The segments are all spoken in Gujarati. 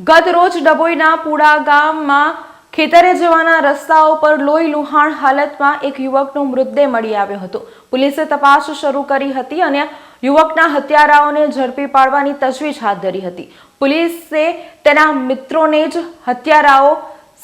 ગત રોજ ડભોઈના પુડા ગામમાં ખેતરે જવાના રસ્તાઓ પર લોહી લુહાણ હાલતમાં એક યુવકનો મૃતદેહ મળી આવ્યો હતો. પોલીસે તપાસ શરૂ કરી હતી અને યુવકના હત્યારાઓને ઝડપી પાડવાની તજવીજ હાથ ધરી હતી. પોલીસે તેના મિત્રોને જ હત્યારાઓ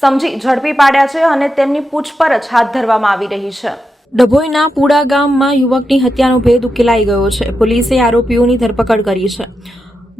સમજી ઝડપી પાડ્યા છે અને તેમની પૂછપરછ હાથ ધરવામાં આવી રહી છે. ડભોઈના પુડા ગામમાં યુવકની હત્યાનો ભેદ ઉકેલાઈ ગયો છે. પોલીસે આરોપીઓની ધરપકડ કરી છે.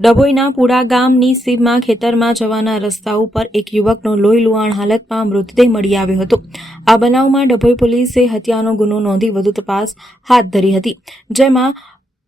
ડભોઈના પુડા ગામની સીમમાં ખેતરમાં જવાના રસ્તા ઉપર એક યુવકનો લોહી લુહાણ હાલતમાં મૃતદેહ મળી આવ્યો હતો. આ બનાવમાં ડભોઈ પોલીસે હત્યાનો ગુનો નોંધી વધુ તપાસ હાથ ધરી હતી. જેમાં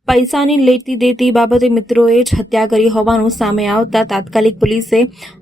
પૈસાની લેતી દેતી બાબતે મિત્રોએ જ હત્યા કરી હોવાનું સામે આવતા તાત્કાલિક પોલીસે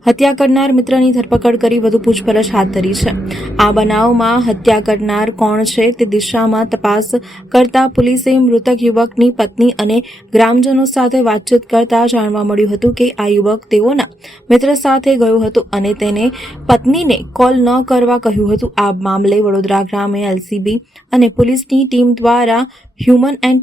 હત્યા કરનાર મિત્રની ધરપકડ કરી વધુ પૂછપરછ હાથ ધરી છે. આ બનાવમાં હત્યા કરનાર કોણ છે તે દિશામાં તપાસ કરતા પોલીસે મૃતક યુવકની પત્ની અને ગ્રામજનો સાથે વાતચીત કરતા જાણવા મળ્યું હતું કે આ યુવક તેઓના મિત્ર સાથે ગયો હતો અને તેને પત્નીને કોલ ન કરવા કહ્યું હતું. આ મામલે વડોદરા ગ્રામે એલસીબી અને પોલીસની ટીમ દ્વારા હ્યુમન એન્ડ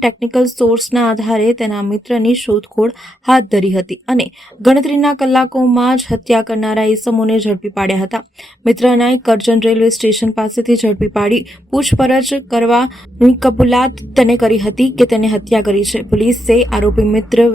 ટેકનિકલ સોર્સના આધારે તેના મિત્રની શોધખોળ હાથ ધરી હતી અને ગણતરીના કલાકોમાં જ હત્યા કરનારા ઈસમોને ઝડપી પાડ્યા હતા. મિત્રનાએ કરજણ રેલવે સ્ટેશન પાસેથી ઝડપી પાડી પૂછપરછ કરવાની કબૂલાત તેને કરી હતી કે તેને હત્યા કરી છે? પોલીસે આરોપી મિત્ર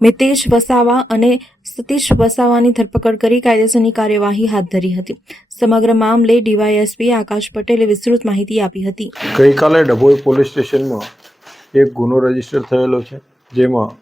મિતેશ વસાવા અને સતીશ વસાવાની ધરપકડ કરી કાયદેસરની કાર્યવાહી હાથ ધરી હતી. સમગ્ર મામલે ડીવાયએસપી આકાશ પટેલે વિસ્તૃત માહિતી આપી હતી. ગઈકાલે ડભોઈ પોલીસ સ્ટેશનમાં એક ગુનો રજિસ્ટર થયેલો છે, જેમાં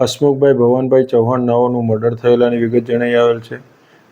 હસમુખભાઈ ભવાનભાઈ ચૌહાણ નાઓનું મર્ડર થયેલાની વિગત જણાઈ આવેલ છે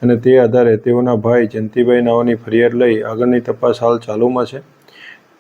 અને તે આધારે તેઓના ભાઈ જયંતિભાઈ નાઓની ફરિયાદ લઈ આગળની તપાસ હાલ ચાલુમાં છે.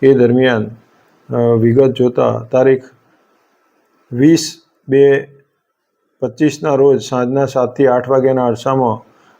એ દરમિયાન વિગત જોતા તારીખ વીસ બે પચીસના રોજ સાંજના સાતથી આઠ વાગ્યાના અરસામાં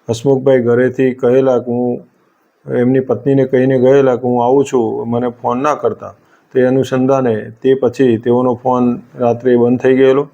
હસમુખભાઈ ઘરેથી કહેલા કે હું, એમની પત્નીને કહીને ગયેલા કે હું આવું છું, મને ફોન ના કરતા. તે અનુસંધાને તે પછી તેઓનો ફોન રાત્રે બંધ થઈ ગયેલો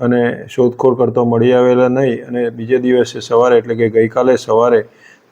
અને શોધખોળ કરતો મળી આવેલા નહીં અને બીજે દિવસે સવારે એટલે કે ગઈકાલે સવારે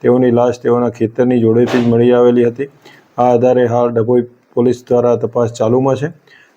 તેઓની લાશ તેઓના ખેતરની જોડેથી જ મળી આવેલી હતી. આ આધારે હાલ ડભોઈ પોલીસ દ્વારા તપાસ ચાલુમાં છે.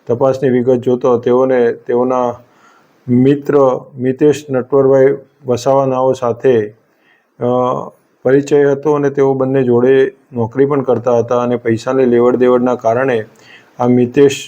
તપાસની વિગત જોતો તેઓને તેઓના મિત્ર મિતેશ નટવરભાઈ વસાવા નાઓ સાથે પરિચય હતો અને તેઓ બંને જોડે નોકરી પણ કરતા હતા અને પૈસાની લેવડ દેવડના કારણે આ મિતેશ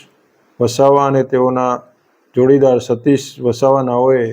વસાવા અને તેઓના જોડીદાર સતીશ વસાવા નાઓએ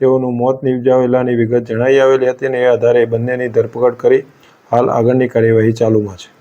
તેઓનું મોત નિપજાવેલાની વિગત જણાઈ આવેલી હતી અને એ આધારે બંનેની ધરપકડ કરી હાલ આગળની કાર્યવાહી ચાલુમાં છે.